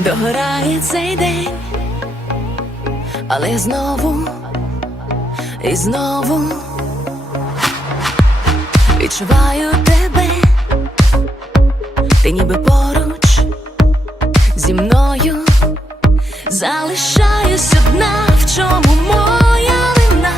догорає цей день, але знову і знову відчуваю тебе, ти ніби поруч зі мною. Залишаюсь одна, в чому моя вина,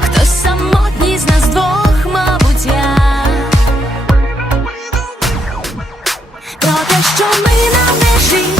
хтось самотній з нас двох, мабуть, я. Про те, що ми на межі,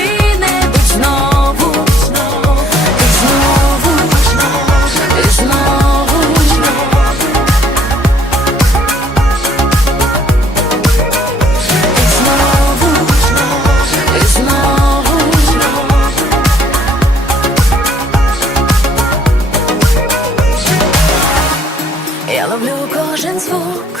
ловлю кожен звук,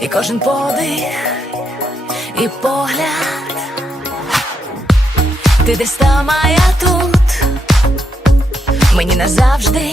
і кожен подих, і погляд. Ти десь там, а я тут, мені назавжди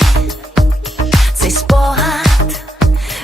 цей спогад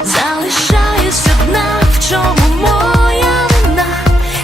залишаюсь одна, в чому моя вина,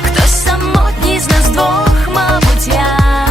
хтось самотній з нас двох, мабуть, я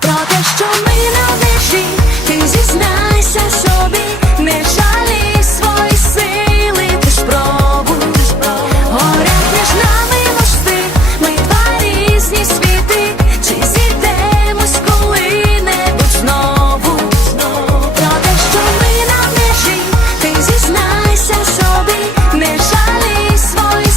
Про те, що ми навежі.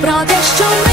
про те, що.